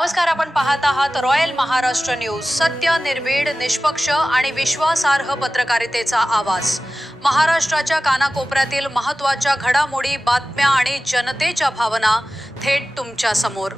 नमस्कार आपण पाहत आहात रॉयल महाराष्ट्र न्यूज. सत्य निर्भीड निष्पक्ष आणि विश्वासार्ह पत्रकारितेचा आवाज. महाराष्ट्राच्या कानाकोपऱ्यातील महत्त्वाच्या घडामोडी बातम्या आणि जनतेच्या भावना थेट तुमच्यासमोर.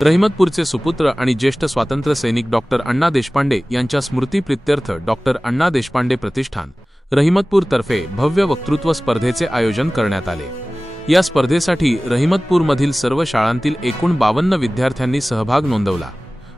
रहिमतपूरचे सुपुत्र आणि ज्येष्ठ स्वातंत्र्य सैनिक डॉक्टर अण्णा देशपांडे यांच्या स्मृतीप्रित्यर्थ डॉक्टर अण्णा देशपांडे प्रतिष्ठान. रहिमतपूर तर्फे भव्य वक्तृत्व स्पर्धेचे आयोजन करण्यात आले. या स्पर्धेसाठी रहिमतपूरमधील सर्व शाळांतील एकूण बावन्न विद्यार्थ्यांनी सहभाग नोंदवला.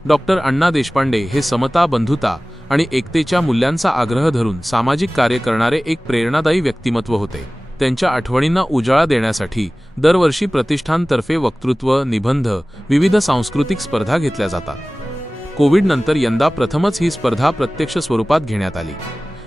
डॉक्टर अण्णा देशपांडे हे समता बंधुता आणि एकतेच्या मूल्यांचा आग्रह धरून सामाजिक कार्य करणारे एक प्रेरणादायी व्यक्तिमत्व होते. त्यांच्या आठवणींना उजाळा देण्यासाठी दरवर्षी प्रतिष्ठानतर्फे वक्तृत्व निबंध विविध सांस्कृतिक स्पर्धा घेतल्या जातात. कोविडनंतर यंदा प्रथमच ही स्पर्धा प्रत्यक्ष स्वरूपात घेण्यात आली.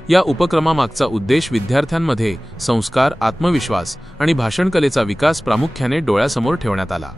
या उपक्रमामागचा उद्देश विद्यार्थ्यांमध्ये संस्कार आत्मविश्वास आणि भाषणकलेचा विकास प्रामुख्याने डोळ्यासमोर ठेवण्यात आला.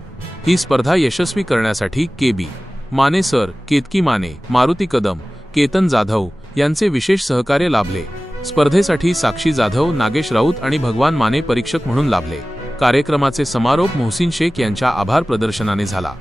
ही स्पर्धा यशस्वी करण्यासाठी K B Mane sir Ketaki Mane Maruti Kadam Ketan Jadhav यांचे विशेष सहकार्य लाभले. स्पर्धेसाठी साक्षी जाधव नागेश राऊत आणि भगवान माने परीक्षक म्हणून लाभले. कार्यक्रमाचे समारोप मोहसिन शेख यांच्या आभार प्रदर्शनाने झाला.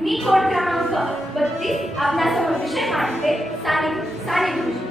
मी कोड क्रमांक बत्तीस आपला समोर विषय मांडते साने साने गुरुजी.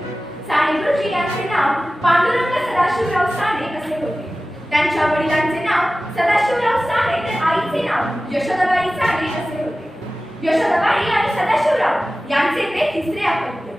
साने गुरुजी यांचे नाव पांडुरंग सदाशिवराव साने असे होते. त्यांच्या वडिलांचे नाव सदाशिवराव साने तर आईचे नाव यशोदाबाई साने असे होते. यशोदाबाई आणि सदाशिवराव यांचे ते तिसरे अपत्य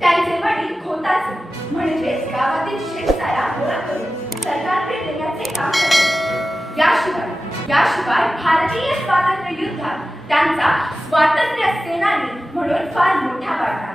त्यांचे वडील खोताचे म्हणजेच गावातील शेतसारा गोळा करून सरकारकडे देण्याचे काम करत याशिवाय याशिवाय भारतीय स्वातंत्र्य युद्धात त्यांचा स्वातंत्र्य सेनानी म्हणून फार मोठा वाटा.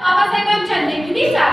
बाबासाहेबांच्या लेखणीचा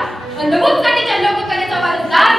अनुभूतसाठीच्या लोककलेचा वारसदार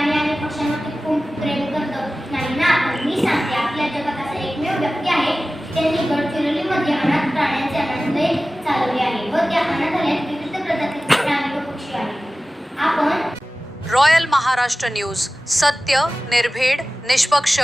प्राणी आणि पक्ष्यांवरती खूप प्रेम करतं. नाही ना? आपण मी सांगते आपल्या जगात असा एकमेव व्यक्ती आहे त्यांनी गडचिरोलीमध्ये अनाथ प्राण्यांचे अनाथालय चालवले आहे व त्या अनाथालयात विविध प्रजातीचे प्राणी व पक्षी आहेत. आपण रॉयल महाराष्ट्र न्यूज सत्य निर्भीड निष्पक्ष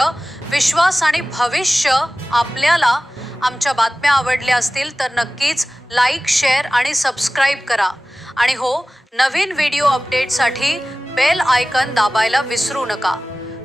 विश्वास आणि भविष्य आपल्याला आमच्या बातम्या आवडल्या असतील तर नक्कीच लाईक शेअर आणि सबस्क्राईब करा. आणि हो नवीन व्हिडिओ अपडेटसाठी बेल आयकन दाबायला विसरू नका.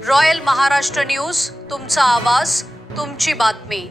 रॉयल महाराष्ट्र न्यूज तुमचा आवाज तुमची बातमी.